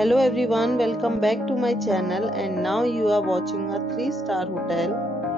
Hello everyone, welcome back to my channel and now you are watching a 3 star hotel.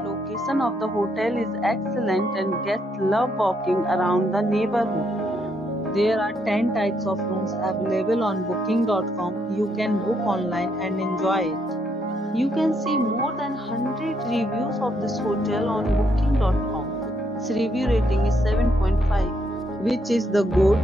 Location of the hotel is excellent and guests love walking around the neighborhood. There are 10 types of rooms available on booking.com. You can book online and enjoy it. You can see more than 100 reviews of this hotel on booking.com. Its review rating is 7.5, which is the good.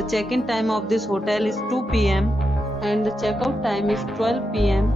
The check-in time of this hotel is 2 p.m. and the checkout time is 12 p.m.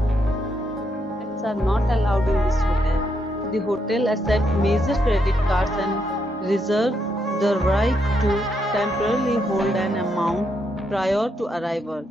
Pets are not allowed in this hotel. The hotel accepts major credit cards and reserves the right to temporarily hold an amount prior to arrival.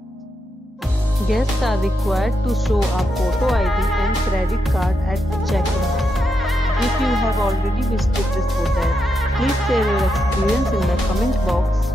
Guests are required to show a photo ID and credit card at check-in. If you have already visited this hotel, please share your experience in the comment box.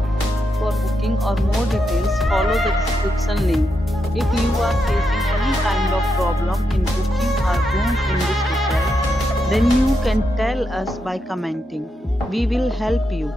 For booking or more details, follow the description link. If you are facing any kind of problem in booking a room in this hotel, then you can tell us by commenting. We will help you.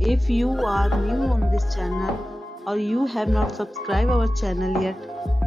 If you are new on this channel or you have not subscribed our channel yet,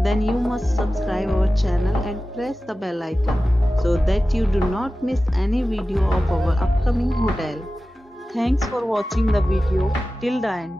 then you must subscribe our channel and press the bell icon so that you do not miss any video of our upcoming hotel. Thanks for watching the video till the end.